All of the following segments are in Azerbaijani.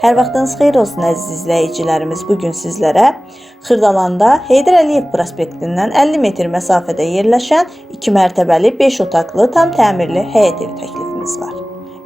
Hər vaxtınız xeyir olsun əziz izləyicilərimiz. Bu gün sizlərə Xırdalanda Heydər Əliyev prospektindən 50 metr məsafədə yerləşən 2 mərtəbəli 5 otaqlı tam təmirli həyət evi təklifimiz var.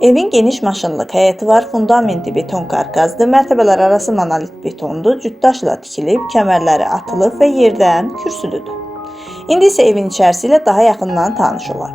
Evin geniş maşınlıq həyəti var, fundamenti beton karkazdır, mərtəbələr arası monolit betondur, cütdaşla tikilib, kəmərləri atılıb və yerdən kürsülüdür. İndi isə evin içərisi ilə daha yaxından tanış olaq.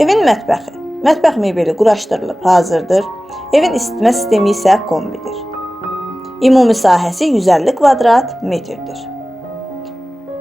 Evin mətbəxi. Mətbəx mebeli quraşdırılıb hazırdır. Evin isitmə sistemi isə kombidir. Ümumi sahəsi 150 kvadrat metrdir.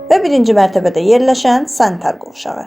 Və birinci mərtəbədə yerləşən sanitar qovşağı.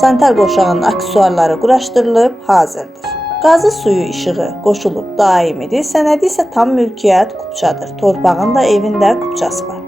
Sanitar qovşağının aksesuarları quraşdırılıb hazırdır. Qazı suyu işığı qoşulub daimidir. Sənədi isə tam mülkiyyət kupçadır. Torpağın da evində kupçası var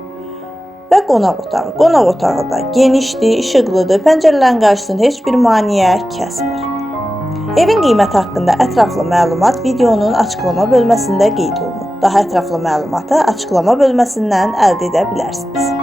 və qonaq otağı. Qonaq otağı da genişdir, işıqlıdır. Pəncərələrin qarşısını heç bir maneə kəsmir. Evin qiyməti haqqında ətraflı məlumat videonun açıqlama bölməsində qeyd olunub. Daha ətraflı məlumatı açıqlama bölməsindən əldə edə bilərsiniz.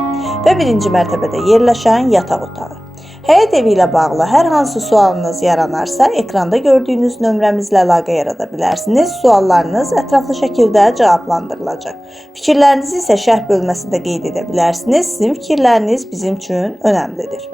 Və birinci mərtəbədə yerləşən yataq otağı. Həyət evi ilə bağlı hər hansı sualınız yaranarsa, ekranda gördüyünüz nömrəmizlə əlaqə yarada bilərsiniz. Suallarınız ətraflı şəkildə cavablandırılacaq. Fikirlərinizi isə şərh bölməsində qeyd edə bilərsiniz. Sizin fikirləriniz bizim üçün önəmlidir.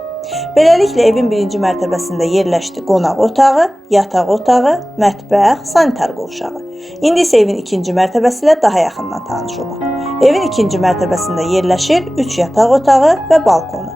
Beləliklə evin birinci mərtəbəsində yerləşdi qonaq otağı, yataq otağı, mətbəx, sanitar qovşağı. İndi isə evin ikinci mərtəbəsi ilə daha yaxından tanış olaq. Evin ikinci mərtəbəsində yerləşir 3 yataq otağı və balkonu.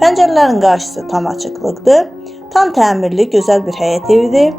Pəncərələrin qarşısı tam açıqlıqdır. Tam təmirli, gözəl bir həyət evidir.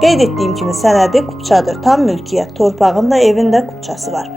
Qeyd etdiyim kimi sənədi kupçadır. Tam mülkiyyət, torpağın da evin də kupçası var.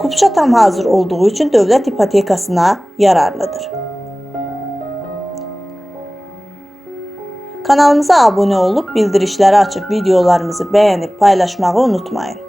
Kupça tam hazır olduğu üçün dövlət ipotekasına yararlıdır. Kanalımıza abunə olub bildirişləri açıb videolarımızı bəyənib paylaşmağı unutmayın.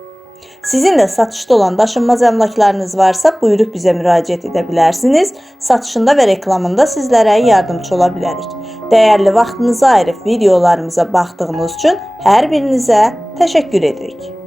Sizin də satışda olan daşınmaz əmlaklarınız varsa, buyurub bizə müraciət edə bilərsiniz. Satışında və reklamında sizlərə yardımçı ola bilərik. Dəyərli vaxtınızı ayırıb videolarımıza baxdığınız üçün hər birinizə təşəkkür edirik.